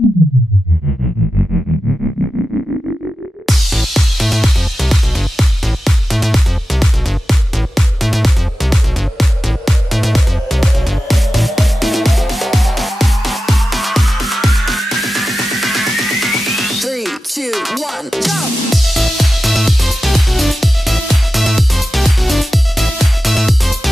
Mm-hmm.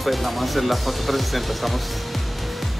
Vamos a romper, vamos a hacer la foto 360. Estamos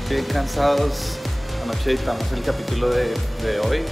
bien cansados. Anoche editamos el capítulo de, de hoy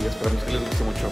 y esperamos que les guste mucho.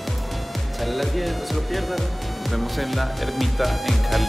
Sale a las 10, no se lo pierdan. Nos vemos en la ermita en Cali.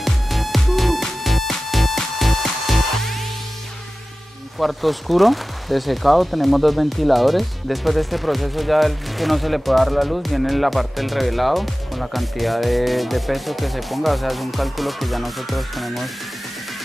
Un cuarto oscuro de secado, tenemos dos ventiladores. Después de este proceso ya el que no se le puede dar la luz, viene la parte del revelado con la cantidad de, de peso que se ponga, o sea, es un cálculo que ya nosotros tenemos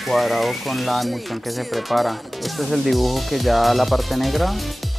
cuadrado con la emulsión que se prepara. Este es el dibujo que ya la parte negra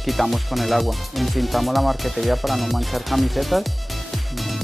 quitamos con el agua. Encintamos la marquetería para no manchar camisetas,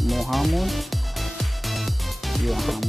mojamos y bajamos.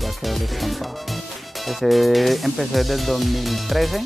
Ya quedó el. Empecé, desde el 2013.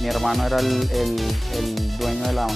Mi hermano era el, el- el dueño de la,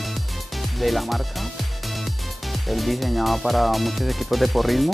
de la marca. Él diseñaba para muchos equipos de porrismo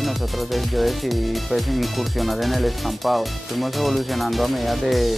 y nosotros yo decidí pues incursionar en el estampado. Fuimos evolucionando a medida de,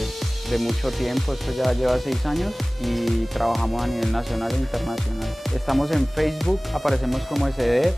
de mucho tiempo, esto ya lleva seis años y trabajamos a nivel nacional e internacional. Estamos en Facebook, aparecemos como SD,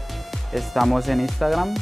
estamos en Instagram,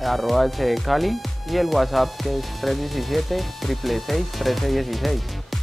arroba SD Cali y el WhatsApp que es 317 666 1316.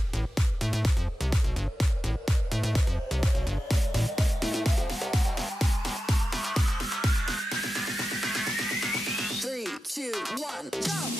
jump, jump.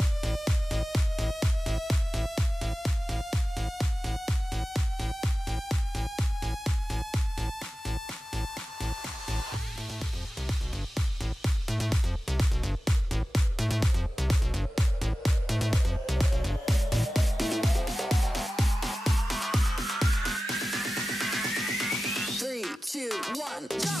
jump, jump.